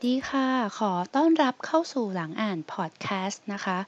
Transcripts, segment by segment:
สวัสดีค่ะ ขอต้อนรับเข้าสู่หลังอ่านพอดแคสต์นะคะ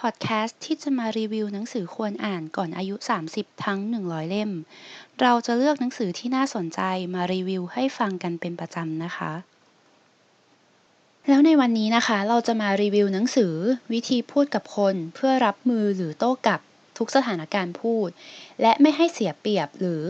พอดแคสต์ที่จะมารีวิวหนังสือควรอ่านก่อนอายุ 30 ทั้ง 100 เล่ม เราจะเลือกหนังสือที่น่าสนใจมารีวิวให้ฟังกันเป็นประจำนะคะ แล้วในวันนี้นะคะ เราจะมารีวิวหนังสือ วิธีพูดกับคนเพื่อรับมือหรือโต้กลับทุกสถานการณ์พูด และไม่ให้เสียเปรียบหรือ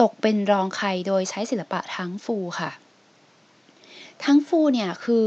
ตกเป็นรองใครโดยใช้ศิลปะทั้งฟูค่ะ ทั้งฟูเนี่ยคือ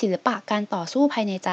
ศิลปะการต่อสู้ภายในใจ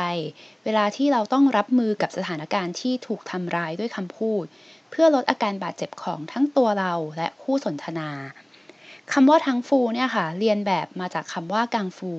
เวลาที่เราต้องรับมือกับสถานการณ์ที่ถูกทำร้ายด้วยคำพูด เพื่อลดอาการบาดเจ็บของทั้งตัวเราและคู่สนทนาคำว่าทั้งฟูเนี่ยค่ะเรียนแบบมาจากคำว่ากังฟู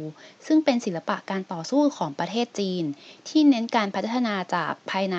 ซึ่งเป็นศิลปะการต่อสู้ของประเทศจีน ที่เน้นการพัฒนาจากภายใน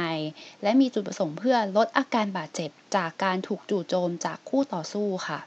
และมีจุดประสงค์เพื่อลดอาการบาดเจ็บจากการถูกจู่โจมจากคู่ต่อสู้ค่ะ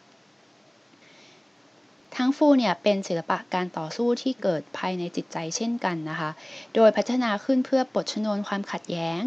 ทั้งฟูเนี่ยเป็นศิลปะการต่อสู้ที่เกิดภายในจิตใจเช่นกันนะคะ โดยพัฒนาขึ้นเพื่อปลดชนวนความขัดแย้ง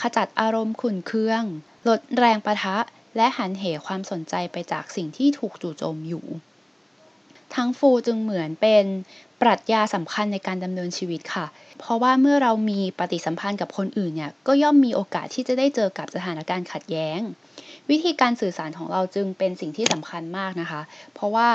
ขจัดอารมณ์ขุ่นเคือง ลดแรงประทะ และหันเหความสนใจไปจากสิ่งที่ถูกจู่โจมอยู่ ทั้งฟูจึงเหมือนเป็นปรัชญาสำคัญในการดำเนินชีวิตค่ะ เพราะว่าเมื่อเรามีปฏิสัมพันธ์กับคนอื่นเนี่ย ก็ย่อมมีโอกาสที่จะได้เจอกับสถานการณ์ขัดแย้ง วิธีการสื่อสารของเราจึงเป็นสิ่งที่สำคัญมากนะคะ เพราะว่า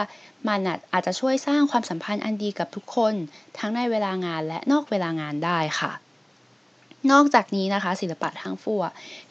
มันอาจจะช่วยสร้างความสัมพันธ์อันดีกับทุกคน ทั้งในเวลางานและนอกเวลางานได้ค่ะนอกจากนี้นะคะ ศิลปะทางฟู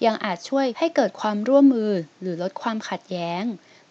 ยังอาจช่วยให้เกิดความร่วมมือ หรือลดความขัดแย้ง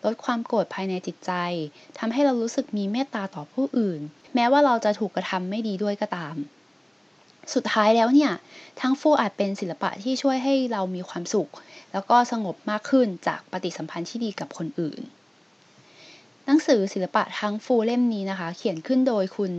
ลดความโกรธภายในจิตใจทำให้เรารู้สึกมีเมตตาต่อผู้อื่น แม้ว่าเราจะถูกกระทำไม่ดีด้วยก็ตาม สุดท้ายแล้วเนี่ยทั้งฟูอาจเป็นศิลปะที่ช่วยให้เรามีความสุข แล้วก็สงบมากขึ้นจากปฏิสัมพันธ์ที่ดีกับคนอื่น หนังสือศิลปะทั้งฟูเล่มนี้นะคะ เขียนขึ้นโดยคุณ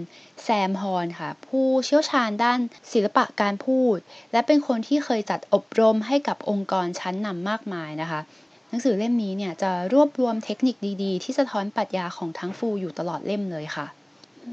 แซมฮอนค่ะ ผู้เชี่ยวชาญด้านศิลปะการพูด และเป็นคนที่เคยจัดอบรมให้กับองค์กรชั้นนำมากมายนะคะหนังสือเล่มนี้เนี่ยจะรวบรวมเทคนิคดีๆ ที่สะท้อนปรัชญาของทั้งฟูอยู่ตลอดเล่มเลยค่ะ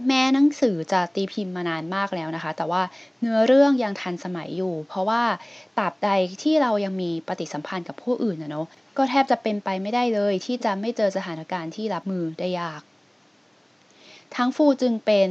แม้หนังสือจะตีพิมพ์มานานมากแล้วนะคะ แต่ว่าเนื้อเรื่องยังทันสมัยอยู่ เพราะว่าตราบใดที่เรายังมีปฏิสัมพันธ์กับผู้อื่นนะเนาะก็แทบจะเป็นไปไม่ได้เลย ที่จะไม่เจอสถานการณ์ที่รับมือได้ยาก ทั้งฟูจึงเป็น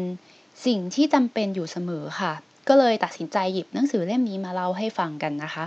สิ่งที่จำเป็นอยู่เสมอค่ะ ก็เลยตัดสินใจหยิบหนังสือเล่มนี้มาเล่าให้ฟังกันนะคะ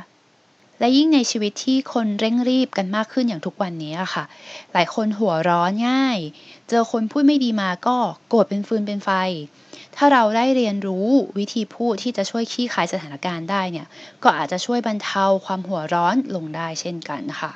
และยิ่งในชีวิตที่คนเร่งรีบกันมากขึ้นอย่างทุกวันนี้อะค่ะ หลายคนหัวร้อนง่าย เจอคนพูดไม่ดีมาก็โกรธเป็นฟืนเป็นไฟ ถ้าเราได้เรียนรู้วิธีพูดที่จะช่วยขี้คายสถานการณ์ได้เนี่ย ก็อาจจะช่วยบรรเทาความหัวร้อนลงได้เช่นกันค่ะ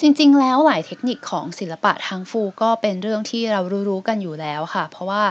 จริงๆ แล้วหลายเทคนิคของศิลปะทางฟูก็เป็นเรื่องที่เรารู้ๆกันอยู่แล้วค่ะ เพราะว่า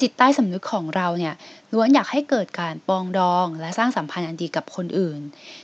จิตใต้สำนึกของเราเนี่ยล้วนอยากให้เกิดการปองดอง และสร้างสัมพันธ์อันดีกับคนอื่น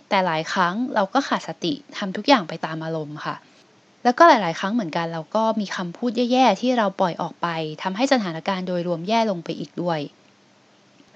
แต่หลายครั้งเราก็ขาดสติทำทุกอย่างไปตามอารมณ์ค่ะ แล้วก็หลาย ๆ ครั้งเหมือนกันเราก็มีคำพูดแย่ๆ ที่เราปล่อยออกไปทำให้สถานการณ์โดยรวมแย่ลงไปอีกด้วย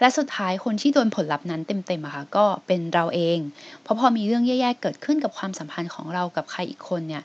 และสุดท้ายคนที่โดนผลลัพธ์นั้นเต็มๆอะค่ะก็เป็นเราเอง เพราะพอมีเรื่องแย่ๆเกิดขึ้นกับความสัมพันธ์ของเรากับใครอีกคนเนี่ย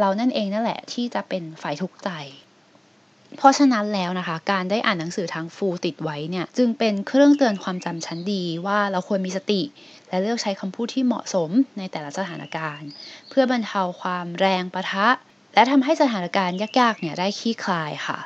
เรานั่นเองนั่นแหละที่จะเป็นฝ่ายทุกข์ใจ เพราะฉะนั้นแล้วนะคะ การได้อ่านหนังสือทางฟูติดไว้เนี่ยจึงเป็นเครื่องเตือนความจำชั้นดีว่าเราควรมีสติ และเลือกใช้คำพูดที่เหมาะสมในแต่ละสถานการณ์ เพื่อบรรเทาความแรงประทะ และทำให้สถานการณ์ยากๆเนี่ยได้คลี่คลายค่ะ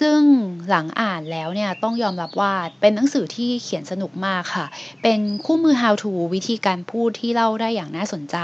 ซึ่งหลังอ่านแล้วเนี่ยต้องยอมรับว่าเป็นหนังสือที่เขียนสนุกมากค่ะ เป็นคู่มือ how to วิธีการพูดที่เล่าได้อย่างน่าสนใจ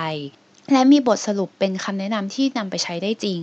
และมีบทสรุปเป็นคำแนะนำที่นำไปใช้ได้จริง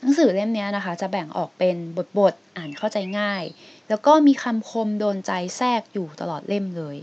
หนังสือเล่มนี้นะคะ จะแบ่งออกเป็นบทๆอ่านเข้าใจง่าย แล้วก็มีคำคมโดนใจแทรกอยู่ตลอดเล่มเลย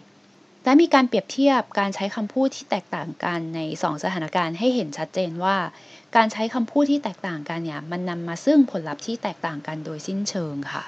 และมีการเปรียบเทียบการใช้คำพูดที่แตกต่างกันใน 2 สถานการณ์ให้เห็นชัดเจนว่า การใช้คำพูดที่แตกต่างกันเนี่ยมันนำมาซึ่งผลลัพธ์ที่แตกต่างกันโดยสิ้นเชิงค่ะ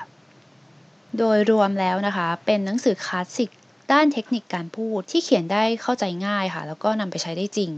โดยรวมแล้วนะคะ เป็นหนังสือคลาสสิกด้านเทคนิคการพูดที่เขียนได้เข้าใจง่ายค่ะ แล้วก็นำไปใช้ได้จริง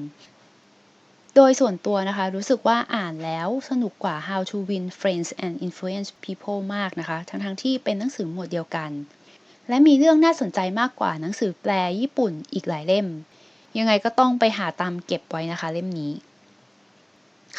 โดยส่วนตัวนะคะ รู้สึกว่าอ่านแล้วสนุกกว่า How to Win Friends and Influence People มากนะคะ ทั้งๆทที่เป็นหนังสือหมวดเดียวกัน และมีเรื่องน่าสนใจมากกว่าหนังสือแปลญี่ปุ่นอีกหลายเล่ม ยังไงก็ต้องไปหาตามเก็บไว้นะคะเล่มนี้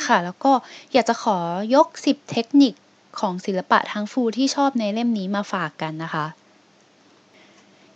ค่ะ แล้วก็อยากจะขอยก 10 เทคนิคของศิลปะทางฟูที่ชอบในเล่มนี้มาฝากกันนะคะ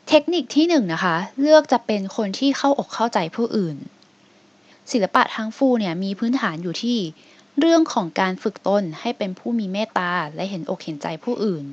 เทคนิคที่1นนะคะ เลือกจะเป็นคนที่เข้าอกเข้าใจผู้อื่น ศิลปะทางฟูเนี่ยมีพื้นฐานอยู่ที่ เรื่องของการฝึกตนให้เป็นผู้มีเมตตาและเห็นอกเห็นใจผู้อื่น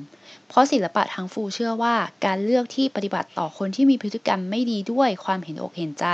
เพราะศิลปะทางฟูเชื่อว่าการเลือกที่ปฏิบัติต่อคนที่มีพฤติกรรมไม่ดีด้วยความเห็นอกเห็นใจ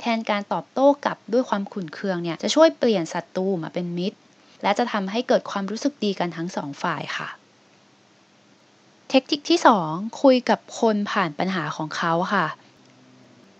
แทนการตอบโต้กลับด้วยความขุ่นเคืองเนี่ยจะช่วยเปลี่ยนศัตรูมาเป็นมิตร และจะทำให้เกิดความรู้สึกดีกันทั้งสองฝ่ายค่ะ เทคนิคที่ 2 คุยกับคนผ่านปัญหาของเขาค่ะ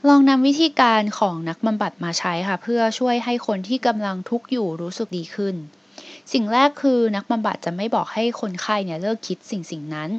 ลองนำวิธีการของนักบำบัดมาใช้ค่ะ เพื่อช่วยให้คนที่กำลังทุกข์อยู่รู้สึกดีขึ้น สิ่งแรกคือนักบำบัดจะไม่บอกให้คนไข้เนี่ยเลิกคิดสิ่งสิ่งนั้น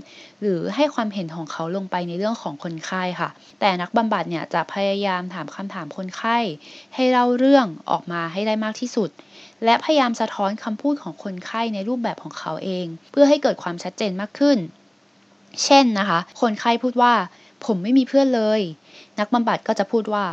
หรือให้ความเห็นของเขาลงไปในเรื่องของคนไข้ค่ะ แต่นักบำบัดเนี่ยจะพยายามถามคำถามคนไข้ ให้เล่าเรื่องออกมาให้ได้มากที่สุด และพยายามสะท้อนคำพูดของคนไข้ในรูปแบบของเขาเอง เพื่อให้เกิดความชัดเจนมากขึ้น เช่นนะคะ คนไข้พูดว่า ผมไม่มีเพื่อนเลย นักบำบัดก็จะพูดว่า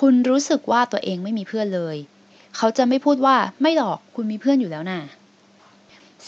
คุณรู้สึกว่าตัวเองไม่มีเพื่อนเลย เขาจะไม่พูดว่าไม่หรอกคุณมีเพื่อนอยู่แล้วน่ะ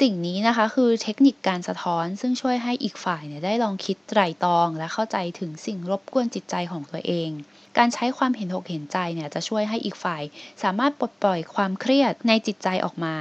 สิ่งนี้นะคะคือเทคนิคการสะท้อนซึ่งช่วยให้อีกฝ่ายเนี่ยได้ลองคิดไตร่ตรอง และเข้าใจถึงสิ่งรบกวนจิตใจของตัวเอง การใช้ความเห็นอกเห็นใจเนี่ยจะช่วยให้อีกฝ่าย สามารถปลดปล่อยความเครียดในจิตใจออกมา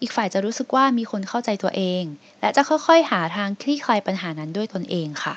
อีกฝ่ายจะรู้สึกว่ามีคนเข้าใจตัวเอง และจะค่อยๆ หาทางคลี่คลายปัญหานั้นด้วยตนเองค่ะ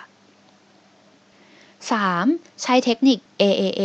3. ใช้เทคนิค AAA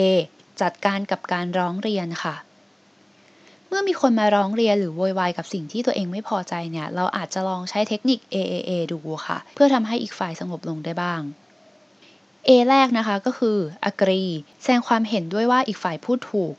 จัดการกับการร้องเรียนค่ะ เมื่อมีคนมาร้องเรียนหรือโวยวายกับสิ่งที่ตัวเองไม่พอใจเนี่ย เราอาจจะลองใช้เทคนิค AAA ดูค่ะ เพื่อทำให้อีกฝ่ายสงบลงได้บ้าง A แรกนะคะก็คือ agree แสดงความเห็นด้วยว่าอีกฝ่ายพูดถูก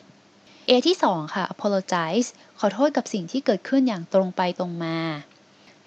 A ที่ 2 ค่ะ apologize ขอโทษกับสิ่งที่เกิดขึ้นอย่างตรงไปตรงมา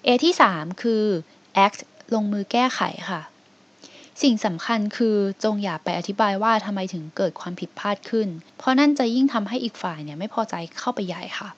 A ที่ 3 คือ act ลงมือแก้ไขค่ะ สิ่งสำคัญคือจงอย่าไปอธิบายว่าทำไมถึงเกิดความผิดพลาดขึ้น เพราะนั่นจะยิ่งทำให้อีกฝ่ายเนี่ยไม่พอใจเข้าไปใหญ่ค่ะ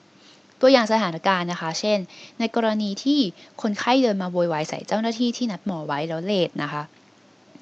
ตัวอย่างสถานการณ์นะคะ เช่น ในกรณีที่คนไข้เดินมาโวยวายใส่เจ้าหน้าที่ที่นัดหมอไว้แล้วเลทนะคะ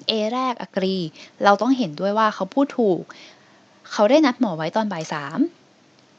A แรก agree เราต้องเห็นด้วยว่าเขาพูดถูก เขาได้นัดหมอไว้ตอนบ่ายสาม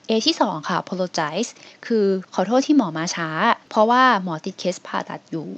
A ที่ 2 ค่ะ apologize คือขอโทษที่หมอมาช้า เพราะว่าหมอติดเคสผ่าตัดอยู่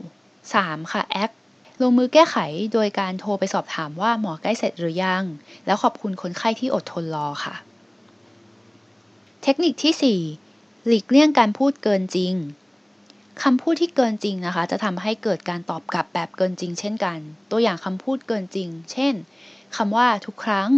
3 ค่ะ act ลงมือแก้ไขโดยการโทรไปสอบถามว่าหมอใกล้เสร็จหรือยัง แล้วขอบคุณคนไข้ที่อดทนรอค่ะ เทคนิคที่ 4 หลีกเลี่ยงการพูดเกินจริงคำพูดที่เกินจริงนะคะ จะทำให้เกิดการตอบกลับแบบเกินจริง เช่นกัน ตัวอย่างคำพูดเกินจริง เช่นคำว่าทุกครั้ง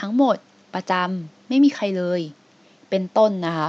ทั้งหมด ประจำไม่มีใครเลย เป็นต้นนะคะ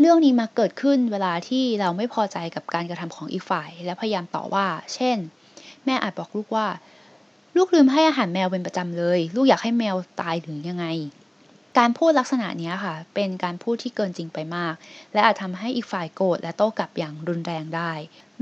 เรื่องนี้มาเกิดขึ้นเวลาที่เราไม่พอใจกับการกระทำของอีกฝ่าย และพยายามต่อว่า เช่น แม่อาจบอกลูกว่า ลูกลืมให้อาหารแมวเป็นประจำเลย ลูกอยากให้แมวตายหรือยังไง การพูดลักษณะนี้ค่ะ เป็นการพูดที่เกินจริงไปมาก และอาจทำให้อีกฝ่ายโกรธและโต้กลับอย่างรุนแรงได้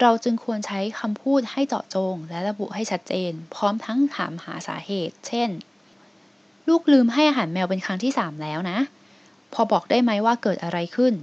เราจึงควรใช้คำพูดให้เจาะจง และระบุให้ชัดเจน พร้อมทั้งถามหาสาเหตุ เช่น ลูกลืมให้อาหารแมวเป็นครั้งที่ 3 แล้วนะ พอบอกได้ไหมว่าเกิดอะไรขึ้น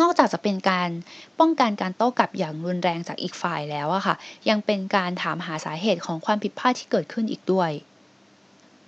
นอกจากจะเป็นการป้องกันการโต้กลับอย่างรุนแรงจากอีกฝ่ายแล้วอะค่ะ ยังเป็นการถามหาสาเหตุของความผิดพลาดที่เกิดขึ้นอีกด้วย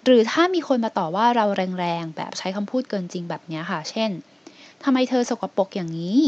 หรือถ้ามีคนมาต่อว่าเราแรงๆ แบบใช้คำพูดเกินจริงแบบนี้ค่ะ เช่นทำไมเธอสกปรกอย่างนี้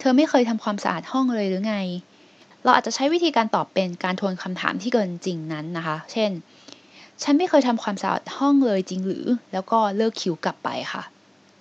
เธอไม่เคยทำความสะอาดห้องเลยหรือไง เราอาจจะใช้วิธีการตอบเป็นการทวนคำถามที่เกินจริงนั้นนะคะ เช่น ฉันไม่เคยทำความสะอาดห้องเลยจริงหรือ แล้วก็เลิกคิวกลับไปค่ะ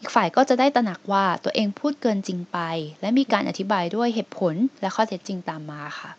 อีกฝ่ายก็จะได้ตระหนักว่าตัวเองพูดเกินจริงไป และมีการอธิบายด้วยเหตุผลและข้อเท็จจริงตามมาค่ะ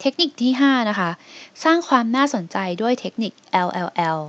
เทคนิคที่ 5 นะคะ สร้างความน่าสนใจด้วยเทคนิค LLL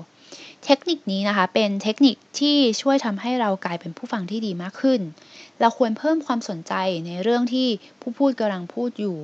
เทคนิคนี้นะคะเป็นเทคนิคที่ช่วยทำให้เรากลายเป็นผู้ฟังที่ดีมากขึ้น เราควรเพิ่มความสนใจในเรื่องที่ผู้พูดกำลังพูดอยู่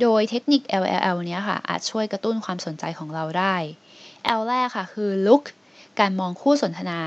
โดยเทคนิค LLL เนี้ยค่ะอาจช่วยกระตุ้นความสนใจของเราได้ L แรกค่ะคือ look การมองคู่สนทนา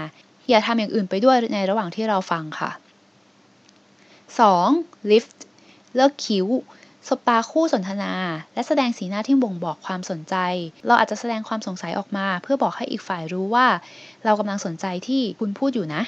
อย่าทำอย่างอื่นไปด้วยในระหว่างที่เราฟังค่ะ 2. lift เลิกคิ้วสบตาคู่สนทนา และแสดงสีหน้าที่บ่งบอกความสนใจ เราอาจจะแสดงความสงสัยออกมา เพื่อบอกให้อีกฝ่ายรู้ว่า เรากำลังสนใจที่คุณพูดอยู่นะ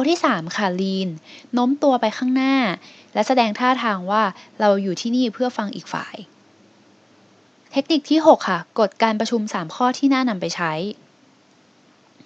L ที่ 3 ค่ะ lean โน้มตัวไปข้างหน้า และแสดงท่าทางว่าเราอยู่ที่นี่เพื่อฟังอีกฝ่าย เทคนิคที่ 6 ค่ะ กฎการประชุม 3 ข้อที่น่านำไปใช้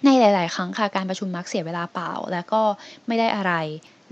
ในหลาย ๆ ครั้งค่ะการประชุมมักเสียเวลาเปล่า และก็ไม่ได้อะไร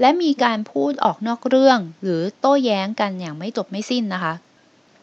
และมีการพูดออกนอกเรื่อง หรือโต้แย้งกันอย่างไม่จบไม่สิ้นนะคะ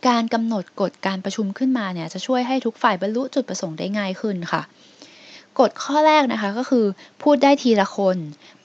การกำหนดกฎการประชุมขึ้นมาเนี่ยจะช่วยให้ทุกฝ่ายบรรลุจุดประสงค์ได้ง่ายขึ้นค่ะ กฎข้อแรกนะคะก็คือพูดได้ทีละคน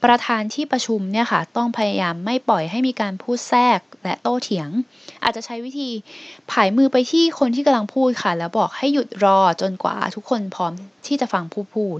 ประธานที่ประชุมเนี่ยค่ะต้องพยายามไม่ปล่อยให้มีการพูดแทรกและโต้เถียง อาจจะใช้วิธีผายมือไปที่คนที่กำลังพูดค่ะ แล้วบอกให้หยุดรอจนกว่าทุกคนพร้อมที่จะฟังผู้พูด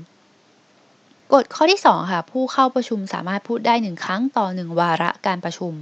กฎข้อที่ 2 ค่ะ ผู้เข้าประชุมสามารถพูดได้หนึ่งครั้งต่อหนึ่งวาระการประชุม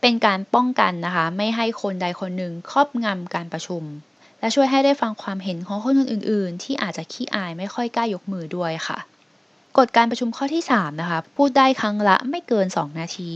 เป็นการป้องกันนะคะ ไม่ให้คนใดคนหนึ่งครอบงำการประชุม และช่วยให้ได้ฟังความเห็นของคนอื่น ๆ ที่อาจจะขี้อายไม่ค่อยกล้ายกมือด้วยค่ะ กฎการประชุมข้อที่ 3 นะคะ พูดได้ครั้งละไม่เกิน 2 นาที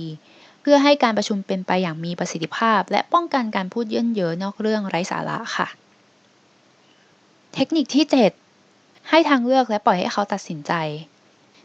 เพื่อให้การประชุมเป็นไปอย่างมีประสิทธิภาพ และป้องกันการพูดเยินเยอะนอกเรื่องไร้สาระค่ะ เทคนิคที่ 7 ให้ทางเลือกและปล่อยให้เขาตัดสินใจ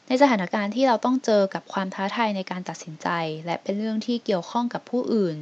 ในสถานการณ์ที่เราต้องเจอกับความท้าทายในการตัดสินใจ และเป็นเรื่องที่เกี่ยวข้องกับผู้อื่น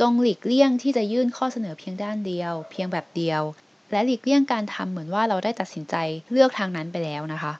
จงหลีกเลี่ยงที่จะยื่นข้อเสนอเพียงด้านเดียว เพียงแบบเดียว และหลีกเลี่ยงการทำเหมือนว่าเราได้ตัดสินใจเลือกทางนั้นไปแล้วนะคะ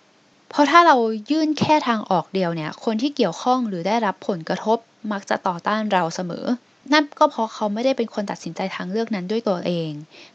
เพราะถ้าเรายื่นแค่ทางออกเดียวเนี่ย คนที่เกี่ยวข้องหรือได้รับผลกระทบมักจะต่อต้านเราเสมอ นั่นก็เพราะเขาไม่ได้เป็นคนตัดสินใจทางเลือกนั้นด้วยตัวเอง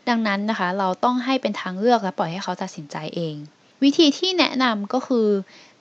ดังนั้นนะคะ เราต้องให้เป็นทางเลือกและปล่อยให้เขาตัดสินใจเอง วิธีที่แนะนำก็คือ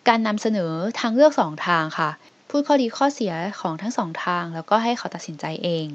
การนำเสนอทางเลือกสองทางค่ะ พูดข้อดีข้อเสียของทั้งสองทาง แล้วก็ให้เขาตัดสินใจเอง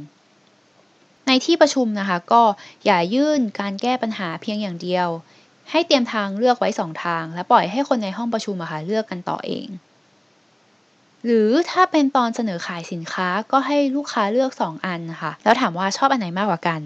ในที่ประชุมนะคะ ก็อย่ายื่นการแก้ปัญหาเพียงอย่างเดียว ให้เตรียมทางเลือกไว้สองทาง และปล่อยให้คนในห้องประชุมอะค่ะเลือกกันต่อเอง หรือถ้าเป็นตอนเสนอขายสินค้าก็ให้ลูกค้าเลือก 2 อันนะคะ แล้วถามว่าชอบอันไหนมากกว่ากัน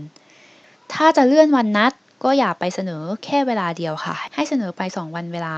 ถ้าจะเลื่อนวันนัดก็อย่าไปเสนอแค่เวลาเดียวค่ะ ให้เสนอไป 2 วันเวลา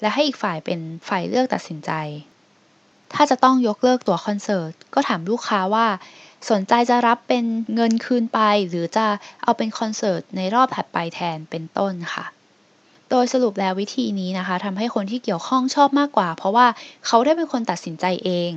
และให้อีกฝ่ายเป็นฝ่ายเลือกตัดสินใจ ถ้าจะต้องยกเลิกตั๋วคอนเสิร์ต ก็ถามลูกค้าว่าสนใจจะรับเป็นเงินคืนไป หรือจะเอาเป็นคอนเสิร์ตในรอบถัดไปแทนเป็นต้นค่ะ โดยสรุปแล้ววิธีนี้นะคะทำให้คนที่เกี่ยวข้องชอบมากกว่า เพราะว่าเขาได้เป็นคนตัดสินใจเอง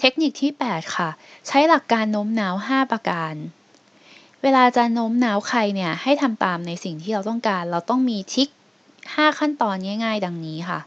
เทคนิคที่ 8 ค่ะ ใช้หลักการโน้มน้าว 5 ประการ เวลาจะโน้มน้าวใครเนี่ยให้ทำตามในสิ่งที่เราต้องการ เราต้องมีทิก 5 ขั้นตอนง่าย ๆ ดังนี้ค่ะ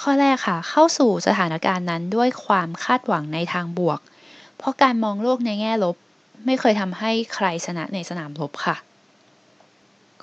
ข้อแรกค่ะ เข้าสู่สถานการณ์นั้นด้วยความคาดหวังในทางบวก เพราะการมองโลกในแง่ลบ ไม่เคยทำให้ใครชนะในสนามรบค่ะ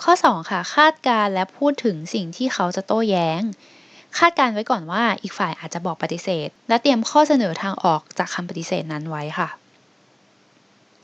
ข้อ 2 ค่ะ คาดการและพูดถึงสิ่งที่เขาจะโต้แย้ง คาดการไว้ก่อนว่าอีกฝ่ายอาจจะบอกปฏิเสธ และเตรียมข้อเสนอทางออกจากคำปฏิเสธนั้นไว้ค่ะ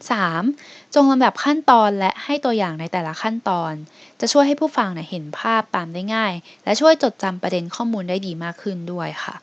3. จงลำดับขั้นตอนและให้ตัวอย่างในแต่ละขั้นตอน จะช่วยให้ผู้ฟังเห็นภาพตามได้ง่าย และช่วยจดจำประเด็นข้อมูลได้ดีมากขึ้นด้วยค่ะ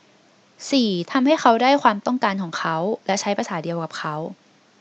4. ทำให้เขาได้ความต้องการของเขา และใช้ภาษาเดียวกับเขา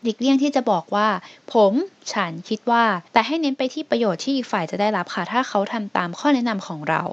หลีกเลี่ยงที่จะบอกว่า ผม ฉันคิดว่า แต่ให้เน้นไปที่ประโยชน์ที่อีกฝ่ายจะได้รับค่ะ ถ้าเขาทำตามข้อแนะนำของเรา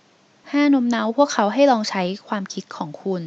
5. โน้มน้าวพวกเขาให้ลองใช้ความคิดของคุณ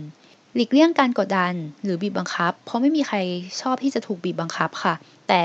หลีกเลี่ยงการกดดันหรือบีบบังคับ เพราะไม่มีใครชอบที่จะถูกบีบบังคับค่ะ แต่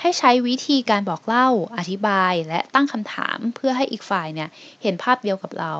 ให้ใช้วิธีการบอกเล่า อธิบาย และตั้งคำถามเพื่อให้อีกฝ่ายเนี่ยเห็นภาพเดียวกับเรา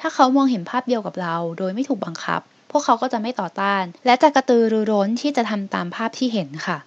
ถ้าเขามองเห็นภาพเดียวกับเรา โดยไม่ถูกบังคับ พวกเขาก็จะไม่ต่อต้าน และจะกระตือรือร้นที่จะทำตามภาพที่เห็นค่ะ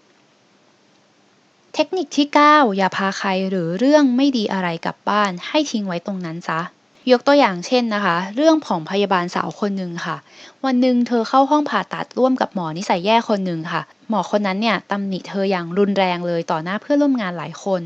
เทคนิคที่ 9 อย่าพาใครหรือเรื่องไม่ดีอะไรกลับบ้าน ให้ทิ้งไว้ตรงนั้นซะ ยกตัวอย่างเช่นนะคะ เรื่องของพยาบาลสาวคนหนึ่งค่ะ วันหนึ่งเธอเข้าห้องผ่าตัดร่วมกับหมอนิสัยแย่คนหนึ่งค่ะ หมอคนนั้นเนี่ยตำหนิเธออย่างรุนแรงเลยต่อหน้าเพื่อนร่วมงานหลายคน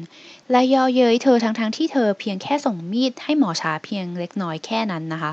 และย่อเย้ยเธอทั้งๆทที่เธอเพียงแค่ส่งมีดให้หมอช้าเพียงเล็กน้อยแค่นั้นนะคะ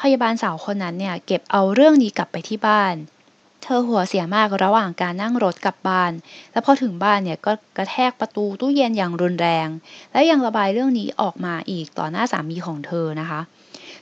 พยาบาลสาวคนนั้นเนี่ยเก็บเอาเรื่องนี้กลับไปที่บ้าน เธอหัวเสียมากระหว่างการนั่งรถกลับบ้าน แล้วพอถึงบ้านเนี่ยก็กระแทกประตูตู้เย็นอย่างรุนแรง และยังระบายเรื่องนี้ออกมาอีกต่อหน้าสามีของเธอนะคะ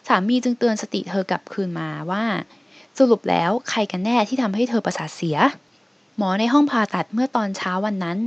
สามีจึงเตือนสติเธอกลับคืนมาว่า สรุปแล้วใครกันแน่ที่ทำให้เธอประสาทเสีย หมอในห้องผ่าตัดเมื่อตอนเช้าวันนั้น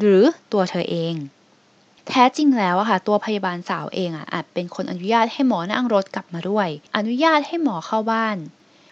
หรือตัวเธอเอง แท้จริงแล้วอะค่ะตัวพยาบาลสาวเองอะอาจเป็นคนอนุญาตให้หมอนั่งรถกลับมาด้วย อนุญาตให้หมอเข้าบ้าน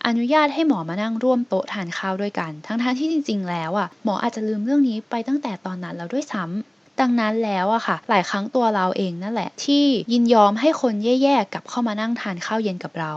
อนุญาตให้หมอมานั่งร่วมโต๊ะทานข้าวด้วยกัน ทั้งๆที่จริง ๆ แล้วอะหมออาจจะลืมเรื่องนี้ไปตั้งแต่ตอนนั้นแล้วด้วยซ้ำดังนั้นแล้วอะค่ะ หลายครั้งตัวเราเองนั่นแหละ ที่ยินยอมให้คนแย่ๆกลับเข้ามานั่งทานข้าวเย็นกับเรา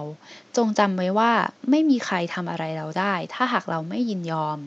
จงจำไว้ว่าไม่มีใครทำอะไรเราได้ ถ้าหากเราไม่ยินยอม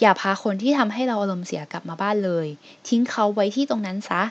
อย่าพาคนที่ทำให้เราอารมณ์เสียกลับมาบ้านเลย ทิ้งเขาไว้ที่ตรงนั้นซะ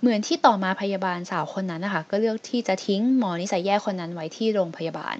เหมือนที่ต่อมาพยาบาลสาวคนนั้นนะคะก็เลือกที่จะทิ้งหมอนิสัยแย่คนนั้นไว้ที่โรงพยาบาล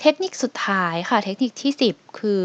เทคนิคสุดท้ายค่ะ เทคนิคที่ 10 คือ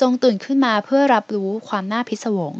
จงตื่นขึ้นมาเพื่อรับรู้ความน่าพิศวง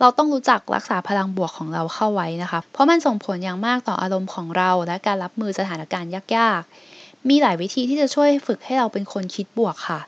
เราต้องรู้จักรักษาพลังบวกของเราเข้าไว้นะคะ เพราะมันส่งผลอย่างมากต่ออารมณ์ของเรา และการรับมือสถานการณ์ยากๆ มีหลายวิธีที่จะช่วยฝึกให้เราเป็นคนคิดบวกค่ะ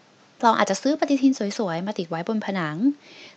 เราอาจจะซื้อปฏิทินสวยๆ มาติดไว้บนผนัง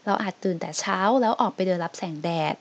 เราอาจตื่นแต่เช้าแล้วออกไปเดินรับแสงแดด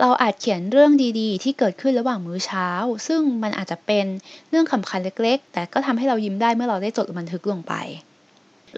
เราอาจเขียนเรื่องดีๆ ที่เกิดขึ้นระหว่างมื้อเช้า ซึ่งมันอาจจะเป็นเรื่องสำคัญเล็ก ๆ แต่ก็ทำให้เรายิ้มได้เมื่อเราได้จดบันทึกลงไป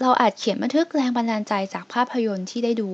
เราอาจเขียนบันทึกแรงบันดาลใจจากภาพยนตร์ที่ได้ดู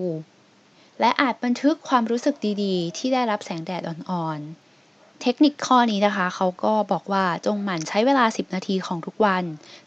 และอาจบันทึกความรู้สึกดีๆ ที่ได้รับแสงแดดอ่อนๆ เทคนิคข้อนี้นะคะ เขาก็บอกว่าจงหมั่นใช้เวลา 10 นาทีของทุกวัน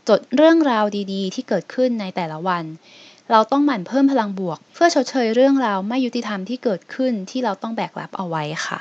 จดเรื่องราวดีๆ ที่เกิดขึ้นในแต่ละวัน เราต้องหมั่นเพิ่มพลังบวก เพื่อชดเชยเรื่องราวไม่ยุติธรรมที่เกิดขึ้นที่เราต้องแบกรับเอาไว้ค่ะ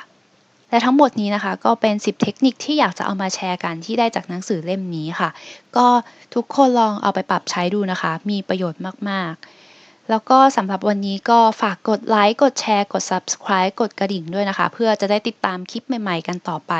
และทั้งหมดนี้นะคะ ก็เป็น 10 เทคนิคที่อยากจะเอามาแชร์กันที่ได้จากหนังสือเล่มนี้ค่ะ ก็ทุกคนลองเอาไปปรับใช้ดูนะคะ มีประโยชน์มากๆแล้วก็สำหรับวันนี้ก็ฝากกดไลค์ กดแชร์ กด subscribe กดกระดิ่งด้วยนะคะ เพื่อจะได้ติดตามคลิปใหม่ๆกันต่อไป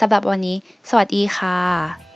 สำหรับวันนี้ สวัสดีค่ะ